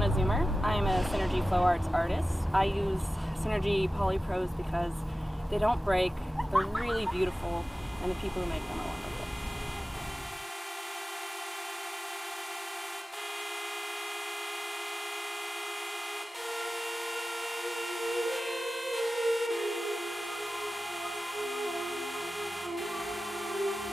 Zoumer. I'm a Synergy Flow Arts artist. I use Synergy Polypros because they don't break, they're really beautiful, and the people who make them are wonderful.